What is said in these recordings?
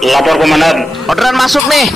Lapor komandan. Orderan masuk nih.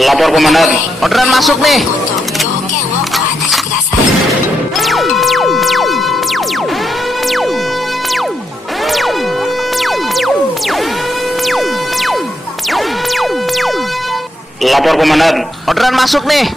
Lapor komandan. Orderan masuk nih. Lapor komandan. Orderan masuk nih.